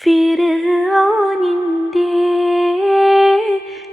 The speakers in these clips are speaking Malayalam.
ഫിർഔനിന്റെ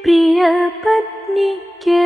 പ്രിയ പത്നിക്ക്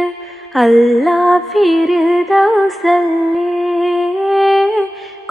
അല്ലാ ഫിർദൗസല്ലേ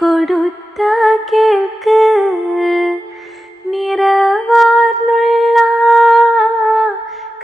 കൊടുത്ത കേൾക്ക് നിറവാർന്നുള്ള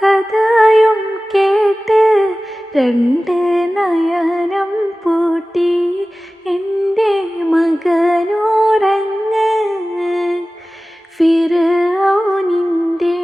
കഥയും കേട്ട് രണ്ട് ഫിറൗനിന്റെ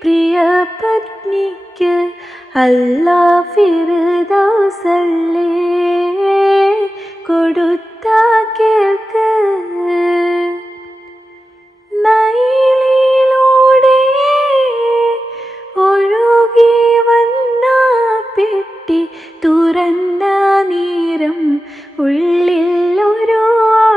പ്രിയ പത്നിക്ക് അല്ലാ ഫിർദൗസല്ലേ കൊടുത്ത കേൾക്ക്. ഒഴുകി വന്ന പെട്ടി തുറന്ന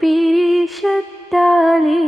പിരിശത്താളെ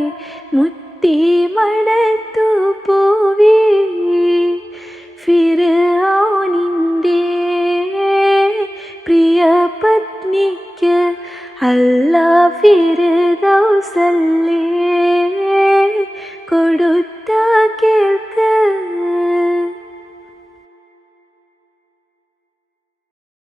മുത്തി മണത്തു പോവി. ഫിറൗനിന്റെ പ്രിയ പത്നിക്ക് അല്ല ഫിർദൗസല്ലേ. കൊടുത്ത